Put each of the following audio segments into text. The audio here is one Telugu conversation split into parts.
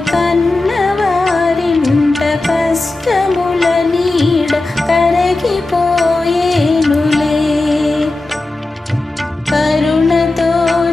కన్నవారింట కష్టముల నీడ కరగిపోయేనులే. కరుణతో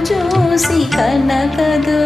చూసి కనకదు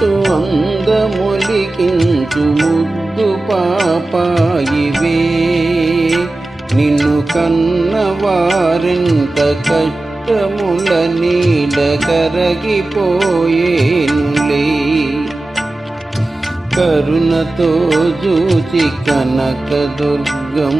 మించు అందములికించు ముద్దు పాపాయివే. నిన్ను కన్నవారింత కష్టముల నీడ కరగిపోయేనులే. కరుణతో చూచి కనక దుర్గం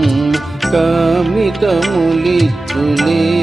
కామితములిచ్చులే.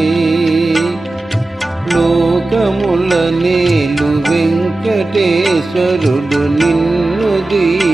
వెంకటేశ్వరుడు నిన్ను దీవించులే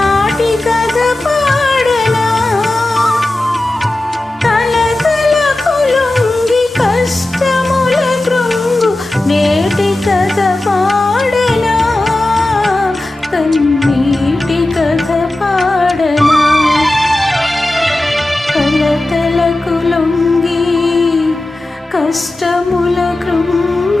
కష్టముల కృంగ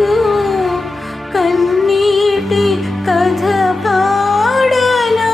కన్నీటి కథ పాడనా?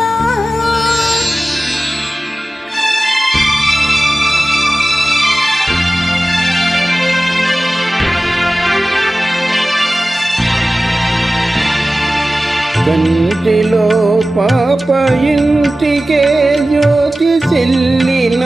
కంటిలో పాప ఇంటికే జ్యోతి చెల్లిన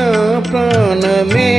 ప్రాణమే.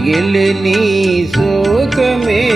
మిగిలి నీ శోకమే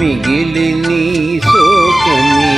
మిగిలి నీ శోకమే.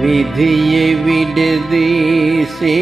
విధియ విడదీసే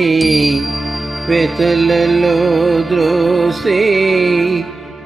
పెతలలో ద్రోసే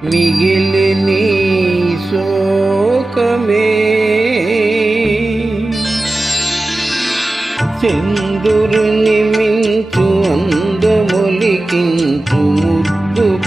మిగిలి నీ శోకమే. చందురుని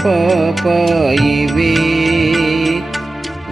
పాప పాపాయివే.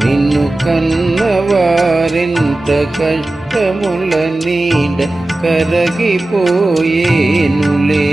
నిన్ను కన్నవారింత కష్టముల నీడ కరగిపోయేనులే.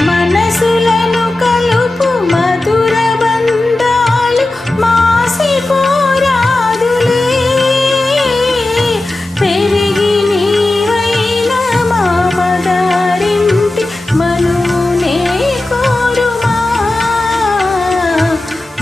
మనసులను కలుపు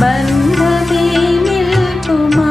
బంధమే నిల్పుమా?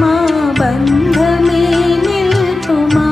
మా బంధమే నిల్పుమా?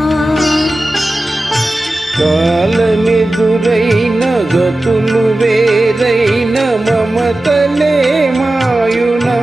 కాలమెదురైన గతులు వేరైన మమతలే మాయునా?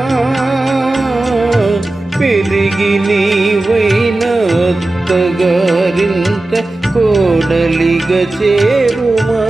పెరిగి నీవైన అత్తగారింత కోడలిగా చేరుమా?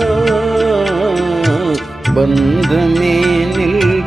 బంధమే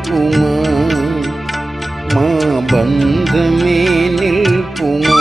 నిల్పుమా? మా బంధమే నిల్పుమా?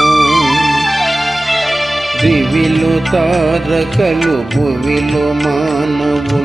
దివిలో తారకలు భువిలో మానవులు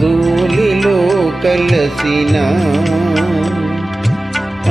ధూళిలో కలసిన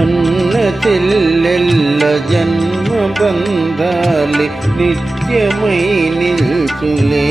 అన్న తెల్లెల్ల జన్మ బంధాలి నిత్యమై నిల్చులే.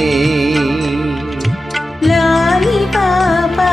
పాపా